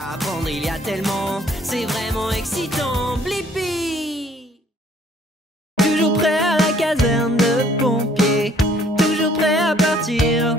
Apprendre, il y a tellement, c'est vraiment excitant. Blippi Toujours prêt à la caserne de pompiers, toujours prêt à partir.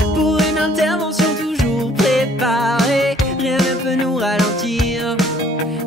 Pour une intervention toujours préparée, rien ne peut nous ralentir.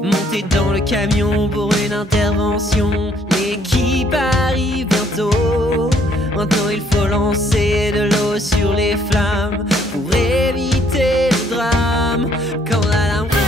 Monter dans le camion pour une intervention, l'équipe arrive bientôt. Maintenant il faut lancer de l'eau sur les flammes pour éviter le drame. Quand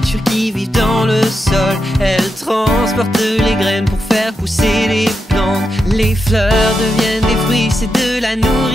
qui vivent dans le sol, elles transportent les graines pour faire pousser les plantes. Les fleurs deviennent des fruits, c'est de la nourriture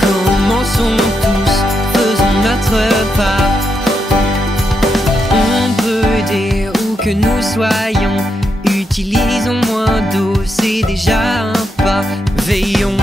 Commençons tous, faisons notre part. On peut aider où que nous soyons. Utilisons moins d'eau, c'est déjà un pas. Veillons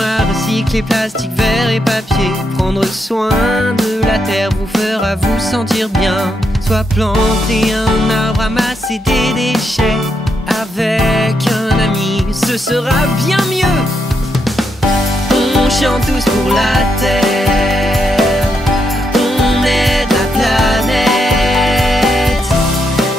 à recycler plastique, verre et papier. Prendre soin de la terre vous fera vous sentir bien. Soit planter un arbre, ramasser des déchets. Avec un ami, ce sera bien mieux. On chante tous pour la terre. On aide la planète.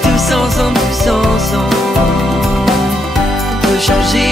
Tous ensemble, tous ensemble. On peut changer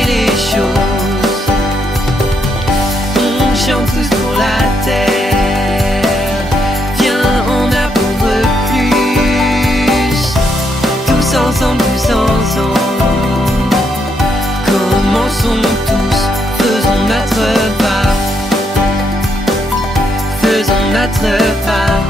notre part.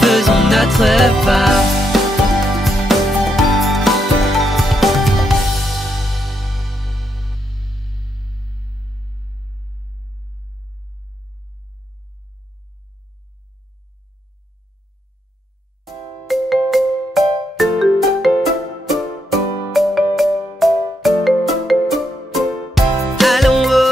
Faisons notre part.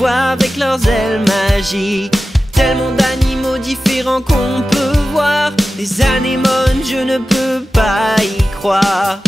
Avec leurs ailes magiques. Tellement d'animaux différents qu'on peut voir. Les anémones, je ne peux pas y croire.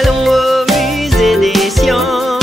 Allons au musée des sciences.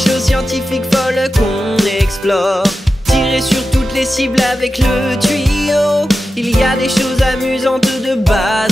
Choses scientifiques folles qu'on explore. Tirer sur toutes les cibles avec le tuyau. Il y a des choses amusantes de bas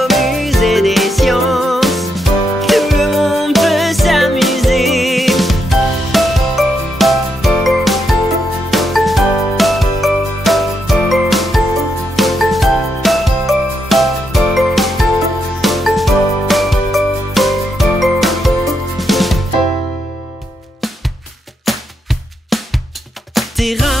Terrain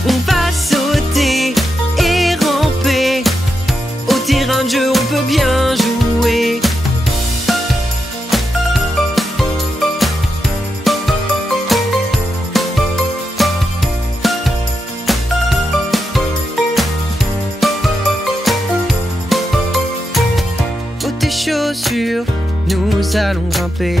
allons grimper.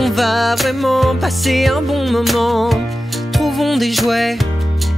On va vraiment passer un bon moment. Trouvons des jouets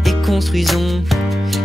et construisons.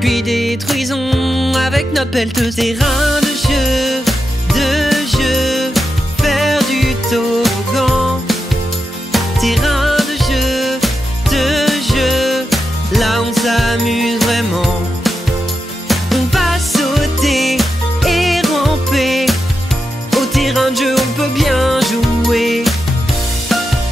Puis détruisons avec notre pelleteuse terrain de jeu,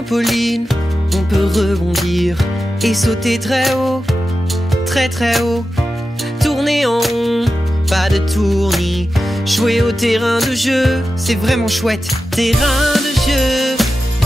trampoline, on peut rebondir et sauter très haut, très très haut. Tourner en rond, pas de tournis. Jouer au terrain de jeu, c'est vraiment chouette. Terrain de jeu,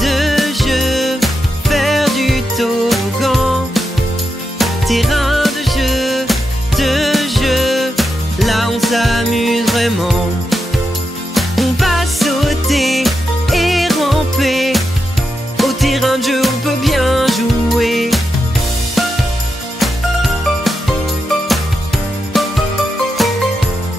de jeu, faire du toboggan. Terrain de jeu, de jeu, là on s'amuse vraiment.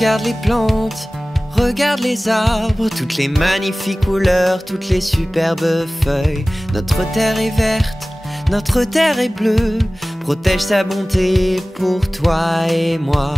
Regarde les plantes, regarde les arbres, toutes les magnifiques couleurs, toutes les superbes feuilles. Notre terre est verte, notre terre est bleue, protège sa bonté pour toi et moi.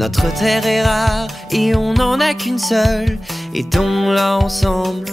Notre terre est rare et on n'en a qu'une seule, aidons-la ensemble.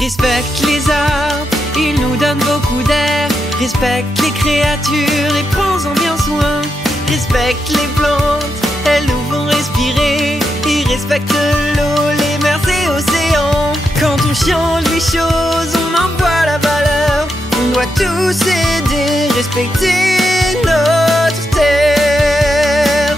Respecte les arbres, ils nous donnent beaucoup d'air. Respecte les créatures et prends-en bien soin. Respecte les plantes, elles nous font respirer. Ils respectent l'eau, les mers et océans. Quand on change les choses, on en voit la valeur. On doit tous aider, respecter notre terre.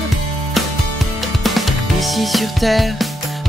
Ici sur terre,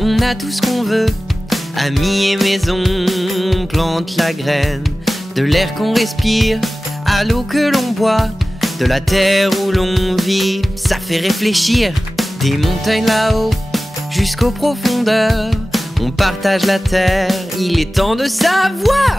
on a tout ce qu'on veut. Amis et maison, on plante la graine de l'air qu'on respire, à l'eau que l'on boit, de la terre où l'on vit. Ça fait réfléchir. Des montagnes là-haut jusqu'aux profondeurs, on partage la terre. Il est temps de savoir.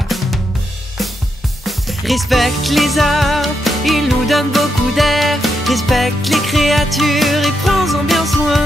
Respecte les arbres, ils nous donnent beaucoup d'air. Respecte les créatures et prends-en bien soin.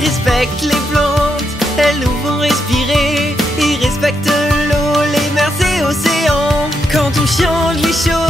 Respecte les plantes, elles nous font respirer. Et respecte l'eau, les mers et océans. Quand on change les choses,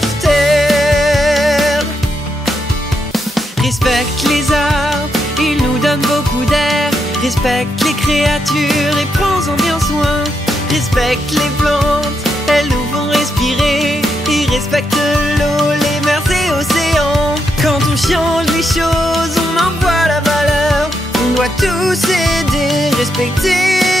Respecte les créatures et prends-en bien soin. Respecte les plantes, elles nous font respirer. Et respecte l'eau, les mers et océans. Quand on change les choses, on en voit la valeur. On doit tous aider, respecter